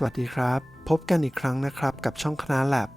สวัสดีครับ พบกันอีกครั้งนะครับกับช่องคณะแลบ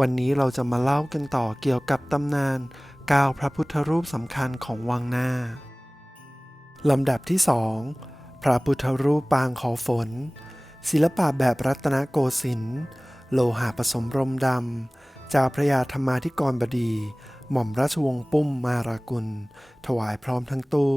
วันนี้เราจะมาเล่ากันต่อเกี่ยวกับตำนาน9พระพุทธรูปสำคัญของวังหน้าลำดับที่ 2 พระพุทธรูปปางขอฝน ศิลปะแบบรัตนโกสินทร์โลหะผสมรมดำจ้าพระยาธรรมาธิกรบดี หม่อมราชวงศ์ปุ้มมารากุล ถวายพร้อมทั้งตู้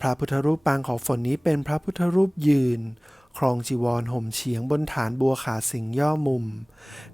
พระพุทธรูปปางขอฝนนี้เป็นพระพุทธรูปยืน ครองจีวรห่มเฉียงบนฐานบัวขาสิงย่อมุม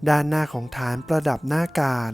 ด้านหน้าของฐานประดับหน้าการ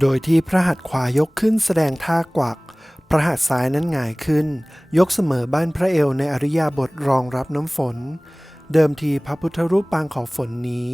โดยที่พระหัตถ์ขวายกขึ้นแสดงท่ากวัก พระหัตถ์ซ้ายนั้นหงายขึ้น ยกเสมอบ้านพระเอวในอริยาบทรองรับน้ำฝน เดิมทีพระพุทธรูปปางขอฝนนี้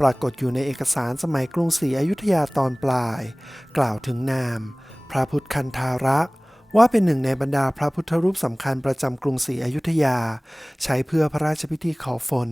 ปรากฏอยู่ในเอกสารสมัยกรุงศรีอยุธยาตอนปลาย กล่าวถึงนาม พระพุทธคันธาระ ว่าเป็นหนึ่งในบรรดาพระพุทธรูปสำคัญประจำกรุงศรีอยุธยา ใช้เพื่อพระราชพิธีขอฝน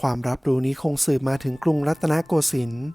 ความรับรู้นี้คงสืบมาถึงกรุงรัตนโกสินทร์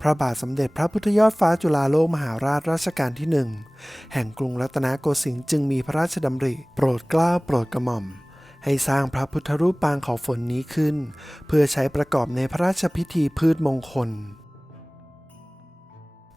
พระบาทสมเด็จพระพุทธยอดฟ้าจุฬาโลกมหาราชรัชกาลที่หนึ่งแห่งกรุงรัตนโกสินทร์จึงมีพระราชดำริ โปรดเกล้าโปรดกระหม่อมให้สร้างพระพุทธรูปปางขอฝนนี้ขึ้น เพื่อใช้ประกอบในพระราชพิธีพืชมงคล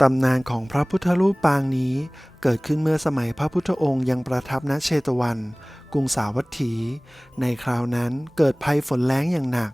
ตำนานของพระพุทธรูปปางนี้ เกิดขึ้นเมื่อสมัยพระพุทธองค์ยังประทับณเชตวัน กรุงสาวัตถี ในคราวนั้นเกิดภัยฝนแล้งอย่างหนัก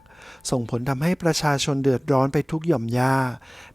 ส่งผลทำให้ประชาชนเดือดร้อนไปทุกหย่อมย่า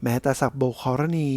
แม้แต่สักโบกครณี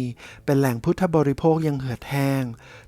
เป็นแหล่งพุทธบริโภคยังเหือดแห้ง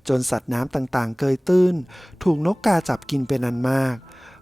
จนสัตว์น้ำต่างๆ เกยตื้น ถูกนกกาจับกินเป็นอันมาก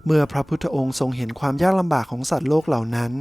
เมื่อพระพุทธองค์ทรงเห็นความยากลำบากของสัตว์โลกเหล่านั้น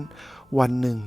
วันหนึ่ง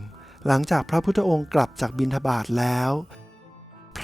หลังจากพระพุทธองค์กลับจากบิณฑบาตแล้ว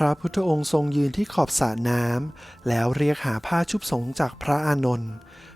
ระพุทธองค์ทรงยืนที่ขอบสระน้ำแล้วเรียกหาผ้าชุบสงจากพระอานนท์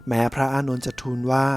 แม้พระอานนท์จะทูลว่า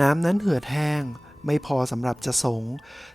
น้ำนั้นเหือดแห้ง ไม่พอสำหรับจะสง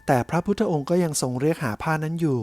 แต่พระพุทธองค์ก็ยังทรงเรียกหาผ้านั้นอยู่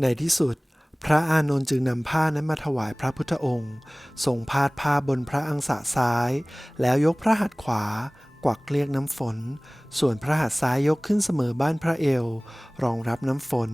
ในที่สุด พระอานนท์จึงนำผ้านั้นมาถวายพระพุทธองค์ทรงพาดผ้าบนพระอังสะซ้าย แล้วยกพระหัตถ์ขวากวักเรียกน้ำฝน ส่วนพระหัตถ์ซ้ายยกขึ้นเสมอบ้านพระเอว รองรับน้ำฝน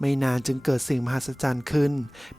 ไม่นานจึงเกิดสิ่งมหัศจรรย์ขึ้น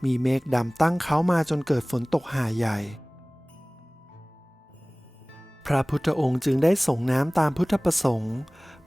มีเมฆดำตั้งเขามาจนเกิดฝนตกหาใหญ่ พระพุทธองค์จึงได้ส่งน้ำตามพุทธประสงค์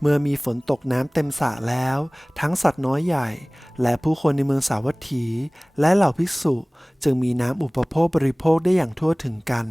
เมื่อมีฝนตกน้ำเต็มสระแล้ว ทั้งสัตว์น้อยใหญ่ และผู้คนในเมืองสาวัตถี และเหล่าภิกษุจึงมีน้ำอุปโภคบริโภคได้อย่างทั่วถึงกัน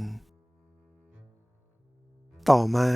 ต่อมา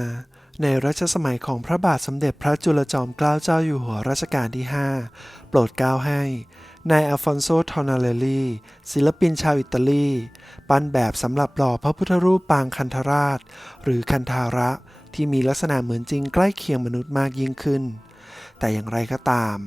ในรัชสมัยของพระบาทสมเด็จพระจุลจอมเกล้าเจ้าอยู่หัวรัชกาลที่ 5 โปรดเกล้าให้ นายอัลฟอนโซ ทอนาเลลีศิลปินชาวอิตาลี ปั้นแบบสำหรับหล่อพระพุทธรูปปางคันธราช หรือคันธาระที่มีลักษณะเหมือนจริงใกล้เคียงมนุษย์มากยิ่งขึ้น แต่อย่างไรก็ตาม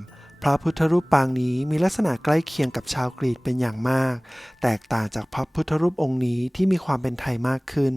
พระพุทธรูปปางนี้มีลักษณะใกล้เคียงกับชาวกรีกเป็นอย่างมาก แตกต่างจากพระพุทธรูปองค์นี้ที่มีความเป็นไทยมากขึ้น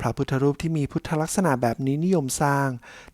พระพุทธรูปที่มีพุทธลักษณะแบบนี้นิยมสร้าง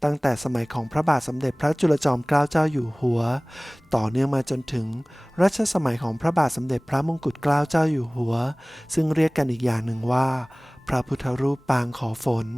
ตั้งแต่สมัยของพระบาทสมเด็จพระจุลจอมเกล้าเจ้าอยู่หัว ต่อเนื่องมาจนถึงรัชสมัยของพระบาทสมเด็จพระมงกุฎเกล้าเจ้าอยู่หัว ซึ่งเรียกกันอีกอย่างหนึ่งว่า พระพุทธรูปปางขอฝน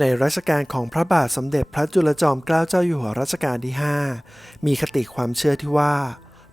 ในรัชกาลของพระบาทสมเด็จพระจุลจอมเกล้าเจ้าอยู่หัวรัชกาลที่ 5 มีคติความเชื่อที่ว่า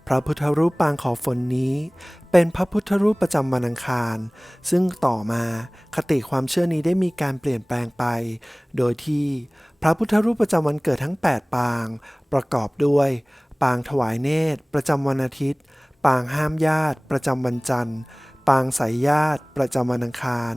พระพุทธรูปปางขอฝนนี้ เป็นพระพุทธรูปประจำวันอังคาร ซึ่งต่อมาคติความเชื่อนี้ได้มีการเปลี่ยนแปลงไป โดยที่พระพุทธรูปประจำวันเกิดทั้ง 8 ปาง ประกอบด้วย ปางถวายเนตร ประจำวันอาทิตย์ ปางห้ามญาติ ประจำวันจันทร์ ปางสายญาติประจำวันอังคาร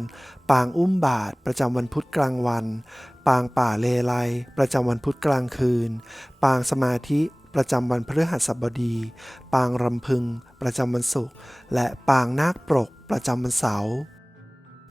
ปางอุ้มบาทประจำวันพุธกลางวัน ปางป่าเลไลประจำวันพุธกลางคืน ปางสมาธิประจำวันพฤหัสบดี ปางรำพึง ประจำวันศุกร์ และปางนาคปรก ประจำวันเสาร์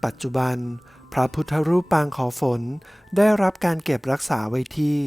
ปัจจุบัน พระพุทธรูปปางขอฝน ได้รับการเก็บรักษาไว้ที่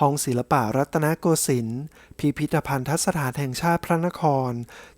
ห้องศิลปะรัตนโกสินทร์ พิพิธภัณฑสถานแห่งชาติพระนคร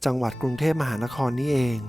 จังหวัดกรุงเทพมหานครนี่เอง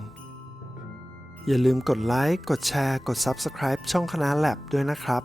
อย่าลืมกดไลค์ กดแชร์ กด Subscribe ช่องคณะแลบด้วยนะครับ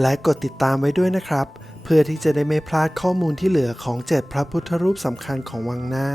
และกดติดตามไว้ด้วยนะครับ เพื่อที่จะได้ไม่พลาดข้อมูลที่เหลือของเจ็ดพระพุทธรูปสำคัญของวังหน้า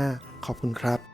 ขอบคุณครับ